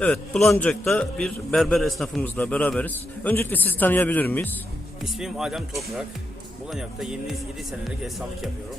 Evet, Bulancak'ta bir berber esnafımızla beraberiz. Öncelikle sizi tanıyabilir miyiz? İsmim Adem Toprak. Bulanyak'ta 27 senelik esnaflık yapıyorum.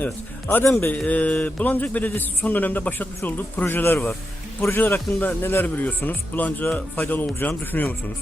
Evet. Adem Bey, e, Bulancak Belediyesi son dönemde başlatmış olduğu projeler var. Projeler hakkında neler biliyorsunuz? Bulancak'a faydalı olacağını düşünüyor musunuz?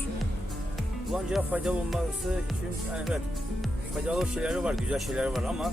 Bulancak'a faydalı olması için yani evet faydalı şeyleri var, güzel şeyleri var ama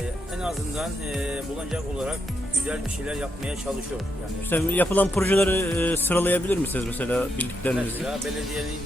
e, en azından e, Bulancak olarak güzel bir şeyler yapmaya çalışıyor. Yani İşte yapılan projeleri e, sıralayabilir misiniz mesela bildiklerinizi? mesela belediyenin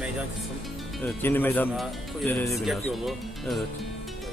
meydan kısım, Evet, yeni meydan sonra, belediye bisiklet binası. yolu, Evet. e,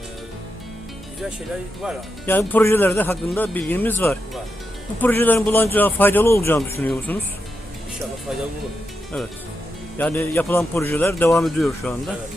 güzel şeyler var. Yani projelerde hakkında bilgimiz var. var. Bu projelerin Bulancak'a faydalı olacağını düşünüyor musunuz? İnşallah faydalı olur. Evet. Yani yapılan projeler devam ediyor şu anda. Evet.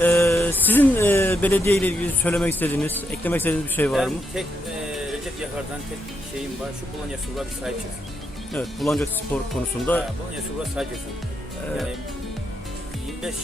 Ee, sizin e, belediye ile ilgili söylemek istediğiniz, eklemek istediğiniz bir şey var ben mı? tek e, Recep Yakar'dan tek şeyim var. Şu Bulanya Sur'a bir sahip çıksın. Evet, Bulancak Spor konusunda Ha, Bulanya Sur'a sahip çıksın. Yani 25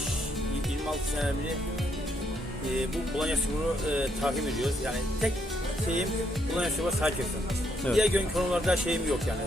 26 senemini e, bu Bulanya Spor'u e, takip ediyoruz. Yani tek şeyim Bulanya Spor'a sahip çıksın. Evet. Diğer gün konularda şeyim yok yani.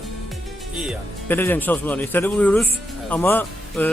İyi yani. belediyenin çalışmalarını yeterli buluyoruz ama e, e,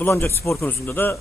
Bulancak Spor konusunda da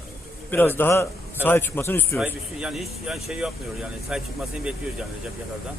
biraz daha sahip çıkmasını istiyoruz. Sahip üstü- yani hiç yani şey yapmıyor yani sahip çıkmasını bekliyoruz yani Recep Yakar'dan.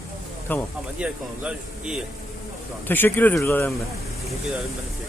Tamam. Ama diğer konular iyi şu an. Teşekkür ediyoruz Adem Bey. Teşekkür ederim ben de size.